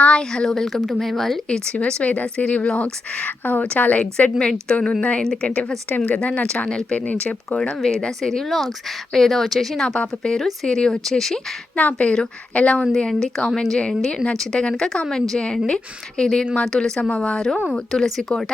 Hi hello welcome to my world it's yours Veda Siri vlogs చాలా ఎక్సైట్మెంట్తో ఉన్నా ఎందుకంటే ఫస్ట్ టైం కదా నా ఛానల్ పేరు నేను చెప్పుకోవడం వేదా సిరి వ్లాగ్స్ వేద వచ్చేసి నా పాప పేరు సిరి వచ్చేసి నా పేరు. ఎలా ఉంది అండి? కామెంట్ చేయండి. నచ్చితే కనుక కామెంట్ చేయండి. ఇది మా తులసమ్మ వారు తులసి కోట.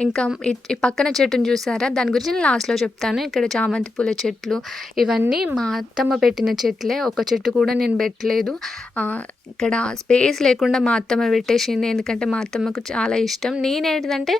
ఇంకా ఈ- పక్కన చెట్టును చూసారా? దాని గురించి నేను లాస్ట్లో చెప్తాను. ఇక్కడ చామంతి పూల చెట్లు ఇవన్నీ మా అత్తమ్మ పెట్టిన చెట్లే. ఒక చెట్టు కూడా నేను పెట్టలేదు. ఇక్కడ స్పేస్ లేకుండా మా అత్తమ్మ పెట్టేసింది. ఎందుకంటే మా అత్తమ్మకు చాలా ఇష్టం. నేనేంటంటే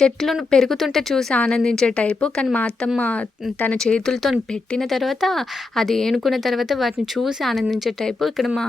చెట్లు పెరుగుతుంటే చూసి ఆనందించే టైపు కానీ మా అత్తమ్మ తన చేతులతో పెట్టిన తర్వాత అది ఏనుకున్న తర్వాత వాటిని చూసి ఆనందించే టైపు. ఇక్కడ మా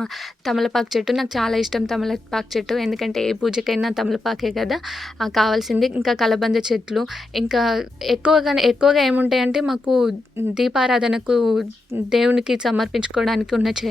తమలపాకు చెట్టు నాకు చాలా ఇష్టం. తమలపాకు చెట్టు ఎందుకంటే ఏ పూజకైనా తమలపాకే కదా. కావాల్సింది. ఇంకా కలబంద చెట్లు. ఇంకా ఎక్కువగా ఎక్కువగా ఏముంటాయంటే మాకు దీపారాధనకు దేవునికి సమర్పించుకోవడానికి ఉన్న చె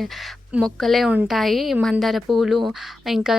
మొక్కలే ఉంటాయి. మందార పూలు ఇంకా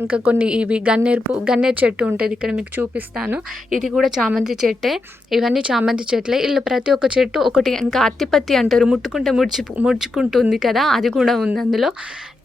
ఇంకా కొన్ని ఇవి గన్నేరు పూ గన్నేరు చెట్టు ఉంటుంది ఇక్కడ మీకు చూపిస్తాను. ఇది కూడా చామంతి చెట్టే. ఇవన్నీ చామంతి చెట్లే. ఇలా ప్రతి ఒక్క చెట్టు ఒకటి ఇంకా అత్తిపత్తి అంటారు. ముట్టుకుంటే ముడిచి ముడుచుకుంటుంది కదా అది కూడా ఉంది అందులో.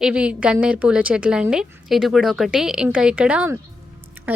ఇవి గన్నేరు పూల చెట్లు అండి. ఇది కూడా ఒకటి. ఇంకా ఇక్కడ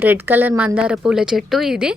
రెడ్ కలర్ మందార పూల చెట్టు ఇది.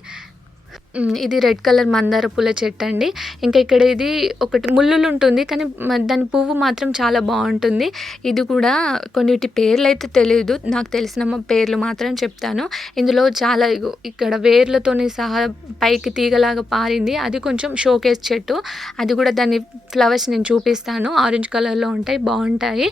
ఇది రెడ్ కలర్ మందార పూల చెట్టు అండి. ఇంకా ఇక్కడ ఇది ఒకటి ముళ్ళులు ఉంటుంది కానీ దాని పువ్వు మాత్రం చాలా బాగుంటుంది. ఇది కూడా కొన్నిటి పేర్లు అయితే తెలియదు నాకు తెలిసిన పేర్లు మాత్రం చెప్తాను. ఇందులో చాలా ఇక్కడ వేర్లతోని సహా పైకి తీగలాగా పారింది. అది కొంచెం షోకేస్ చెట్టు. అది కూడా దాని ఫ్లవర్స్ నేను చూపిస్తాను. ఆరెంజ్ కలర్లో ఉంటాయి బాగుంటాయి.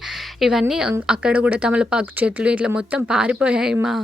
ఇవన్నీ అక్కడ కూడా తమలపాకు చెట్లు ఇట్లా మొత్తం పారిపోయాయి మా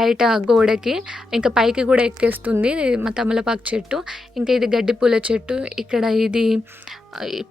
బయట గోడకి. ఇంకా పైకి కూడా ఎక్కేస్తుంది. మా తమలపాకు చెట్టు ఇంకా ఇది గడ్డి పూల చెట్టు ఇక్కడ ఇది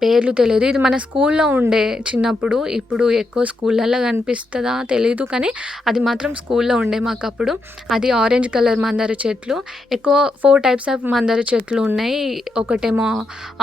పేర్లు తెలియదు. ఇది మన స్కూల్లో ఉండే చిన్నప్పుడు ఇప్పుడు ఎక్కువ స్కూళ్ళల్లో కనిపిస్తుందా తెలీదు కానీ అది మాత్రం స్కూల్లో ఉండే మాకు అప్పుడు అది ఆరెంజ్ కలర్ మందార చెట్లు ఎక్కువ ఫోర్ టైప్స్ ఆఫ్ మందార చెట్లు ఉన్నాయి. ఒకటేమో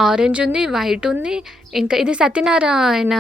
ఆరెంజ్ ఉంది వైట్ ఉంది ఇంకా ఇది సత్యనారాయణ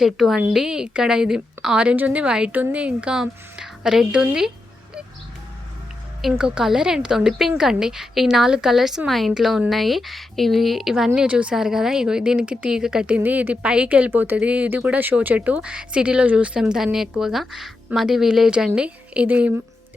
చెట్టు అండి. ఇక్కడ ఇది ఆరెంజ్ ఉంది వైట్ ఉంది ఇంకా రెడ్ ఉంది. ఇంకో కలర్ ఏంటండి పింక్ అండి. ఈ నాలుగు కలర్స్ మా ఇంట్లో ఉన్నాయి. ఇవి ఇవన్నీ చూసారు కదా? ఇవి దీనికి తీగ కట్టింది. ఇది పైకి వెళ్ళిపోతుంది. ఇది కూడా షో చెట్టు. సిటీలో చూస్తాం దాన్ని ఎక్కువగా. మాది విలేజ్ అండి. ఇది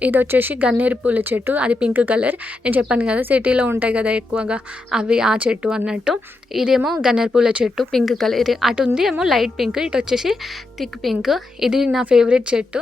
ఇది వచ్చేసి గన్నేరు పూల చెట్టు. అది పింక్ కలర్. నేను చెప్పాను కదా సిటీలో ఉంటాయి కదా ఎక్కువగా అవి ఆ చెట్టు అన్నట్టు. ఇదేమో గన్నేరు పూల చెట్టు పింక్ కలర్. అటు ఉంది ఏమో లైట్ పింక్ ఇటు వచ్చేసి థిక్ పింక్. ఇది నా ఫేవరెట్ చెట్టు.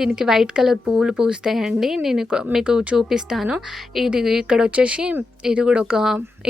దీనికి వైట్ కలర్ పూలు పూస్తాయండి. నేను మీకు చూపిస్తాను. ఇది ఇక్కడ వచ్చేసి ఇది కూడా ఒక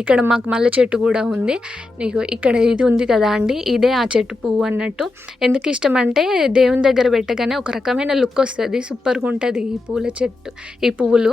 ఇక్కడ మాకు మల్లె చెట్టు కూడా ఉంది. నీకు ఇక్కడ ఇది ఉంది కదా అండి ఇదే ఆ చెట్టు పువ్వు అన్నట్టు. ఎందుకు ఇష్టం అంటే దేవుని దగ్గర పెట్టగానే ఒక రకమైన లుక్ వస్తుంది. సూపర్గా ఉంటుంది ఈ పూల చెట్టు ఈ పువ్వులు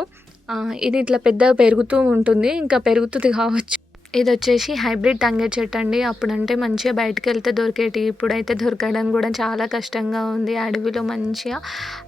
ఆ, ఇది ఇట్లా పెద్దగా పెరుగుతూ ఉంటుంది ఇంకా పెరుగుతుంది కావచ్చు. ఇది వచ్చేసి హైబ్రిడ్ తంగేడు చెట్టు అండి. అప్పుడంటే మంచిగా బయటకు వెళ్తే దొరికేటి ఇప్పుడైతే దొరకడం కూడా చాలా కష్టంగా ఉంది అడవిలో మంచిగా.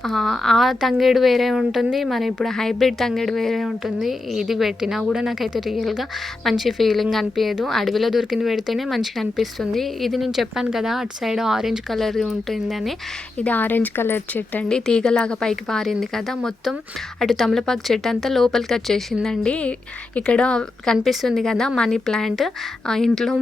ఆ, తంగేడు వేరే ఉంటుంది మన ఇప్పుడు హైబ్రిడ్ తంగేడు వేరే ఉంటుంది. ఇది పెట్టినా కూడా నాకైతే రియల్గా మంచి ఫీలింగ్ అనిపించదు అడవిలో దొరికింది పెడితేనే మంచిగా అనిపిస్తుంది. ఇది నేను చెప్పాను కదా అటు సైడ్ ఆరెంజ్ కలర్ ఉంటుందని. ఇది ఆరెంజ్ కలర్ చెట్టు అండి. తీగలాగా పైకి పారింది కదా. మొత్తం అటు తమలపాకు చెట్టు అంతా లోపలికి వచ్చేసిందండి. ఇక్కడ కనిపిస్తుంది కదా మనీ మనీ ప్లాంట్ ఆ ఇంట్లో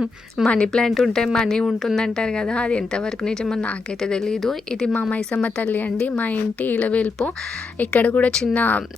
మనీ ప్లాంట్ ఉంటే మనీ ఉంటుందంటారు కదా అది ఎంతవరకు నిజమో నాకైతే తెలియదు ఇది మా మైసమ్మ తల్లి అండి మా ఇంటి ఇలవేల్పు. ఇక్కడ కూడా చిన్న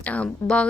ఆ, బౌ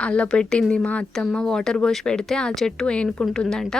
అల్ల పెట్టింది మా అత్తమ్మ వాటర్ పోసి పెడితే ఆ చెట్టు ఏనుకుంటుందంట.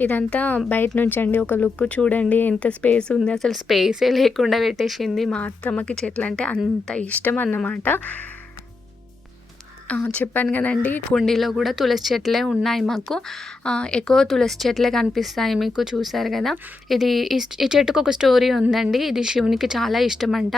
ఇదంతా బయట నుంచి అండి ఒక లుక్ చూడండి ఎంత స్పేస్ ఉంది. అసలు స్పేసే లేకుండా పెట్టేసింది మా అత్తమ్మకి చెట్లు అంటే అంత ఇష్టం అన్నమాట. చెప్పాను కదండి కుండీలో కూడా తులసి చెట్లే ఉన్నాయి మాకు. ఎక్కువ తులసి చెట్లే కనిపిస్తాయి మీకు చూసారు కదా. ఇది ఈ చెట్టుకు ఒక స్టోరీ ఉందండి. ఇది శివునికి చాలా ఇష్టం అంట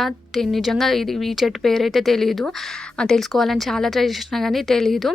నిజంగా ఇది ఈ చెట్టు పేరైతే తెలియదు తెలుసుకోవాలని చాలా ట్రై చేసినా కానీ తెలియదు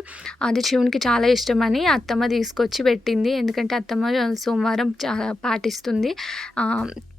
అది శివునికి చాలా ఇష్టమని అత్తమ్మ తీసుకొచ్చి పెట్టింది. ఎందుకంటే అత్తమ్మ సోమవారం చాలా పాటిస్తుంది.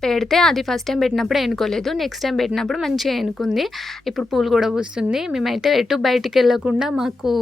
పెడితే అది ఫస్ట్ టైం పెట్టినప్పుడు ఎనుకోలేదు నెక్స్ట్ టైం పెట్టినప్పుడు మంచిగా ఎనుకుంది ఇప్పుడు పూలు కూడా పూస్తుంది. మేమైతే ఎటు బయటికి వెళ్ళకుండా మాకు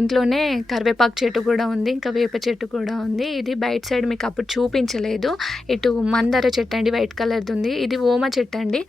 ఇంట్లోనే కరివేపాకు చెట్టు కూడా ఉంది ఇంకా వేప చెట్టు కూడా ఉంది. ఇది బయట సైడ్ మీకు అప్పుడు చూపించలేదు. ఇటు మందార చెట్టు అండి వైట్ కలర్ది ఉంది. ఇది ఓమ చెట్టు అండి.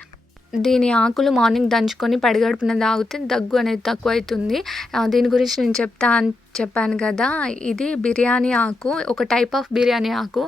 దీని ఆకులు మార్నింగ్ దంచుకొని పడిగడుపున తాగితే దగ్గు అనేది తక్కువైతుంది. దీని గురించి నేను చెప్తా అని చెప్పాను కదా. ఇది బిర్యానీ ఆకు ఒక టైప్ ఆఫ్ బిర్యానీ ఆకు.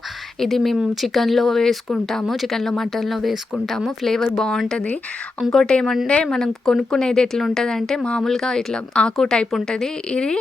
ఇది మేము చికెన్లో వేసుకుంటాము చికెన్లో మటన్లో వేసుకుంటాము. ఫ్లేవర్ బాగుంటుంది. ఇంకోటి ఏమంటే మనం కొనుక్కునేది ఎట్లా ఉంటుంది అంటే మామూలుగా ఇట్లా ఆకు టైప్ ఉంటుంది. ఇది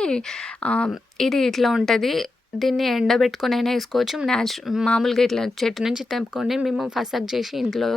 ఇది ఇట్లా ఉంటుంది. దీన్ని ఎండబెట్టుకొని అయినా వేసుకోవచ్చు. న్యాచు మామూలుగా ఇట్లా చెట్టు నుంచి తెంపుకొని మేము ఫసక్ చేసి ఇంట్లో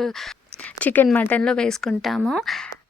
చికెన్ మటన్లో వేసుకుంటాము.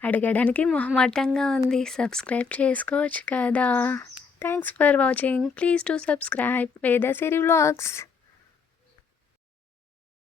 అడగడానికి మొహమాటంగా ఉంది. సబ్స్క్రైబ్ చేసుకోవచ్చు కదా. Thanks for watching please to subscribe Veda Siri vlogs.